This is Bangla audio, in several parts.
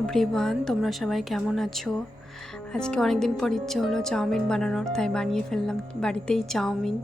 এভরিওয়ান তোমরা সবাই কেমন আছো? আজকে অনেক দিন পর ইচ্ছে হলো চাউমিন বানানোর, তাই বানিয়ে ফেললাম বাড়িতেই চাউমিন।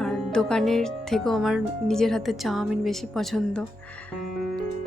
আর দোকানের থেকেও আমার নিজের হাতে চাউমিন বেশি পছন্দ।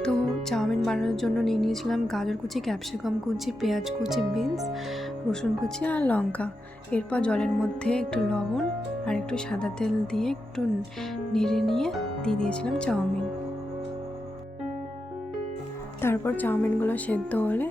তো চাউমিন বানানোর জন্য নিয়ে নিয়েছিলাম গাজর কুচি, ক্যাপসিকাম কুচি, পেঁয়াজ কুচি, বিনস, রসুন কুচি আর লঙ্কা। এরপর জলের মধ্যে একটু লবণ আর একটু সাদা তেল দিয়ে একটু নেড়ে নিয়ে দিয়ে দিয়েছিলাম চাউমিন। তারপর চাউমিনগুলো সেদ্ধ হলে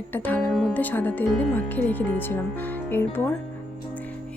একটা থালার মধ্যে সাদা তেল দিয়ে মাখিয়ে রেখে দিয়েছিলাম। এরপর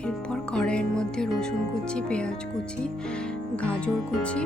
এরপর কড়াইয়ের মধ্যে রসুন কুচি, পেঁয়াজ কুচি, গাজর কুচি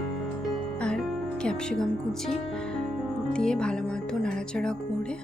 আর ক্যাপসিকাম কুচি দিয়ে ভালো মতো নাড়াচাড়া করে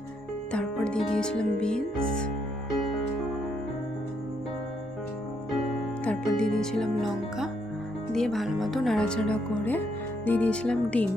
তারপর দিয়ে দিয়েছিলাম বিনস। তারপর দিয়ে দিয়েছিলাম লঙ্কা। দিয়ে ভালো মতো নাড়াচাড়া করে দিয়ে দিয়েছিলাম ডিম।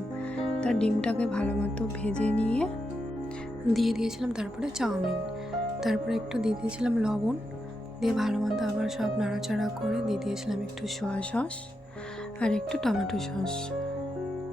তার ডিমটাকে ভালো মতো ভেজে নিয়ে দিয়ে দিয়েছিলাম তারপরে চাউমিন। তারপরে একটু দিয়ে দিয়েছিলাম লবণ। দিয়ে ভালো মতো আবার সব নাড়াচাড়া করে দিয়ে দিয়েছিলাম একটু সোয়া সস আর একটু টমেটো সস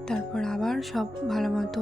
তারপর আবার সব ভালো মতো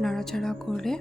নাড়াচাড়া করে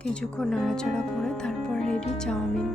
কিছুক্ষণ নাড়াচাড়া করে তারপর রেডি চাউমিন।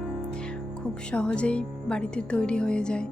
খুব সহজেই বাড়িতে তৈরি হয়ে যায়।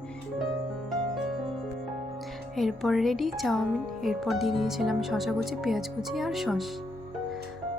এরপর রেডি চাউমিন, এরপর দিয়ে দিয়েছিলাম শশা কুচি, পেঁয়াজ কুচি আর সস।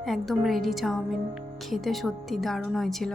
একদম রেডি চাউমিন, খেতে সত্যি দারুণ হয়েছিল।